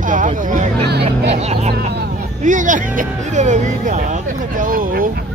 kacau baju. Iya kan? Ini ada Wina, aku nak jauh.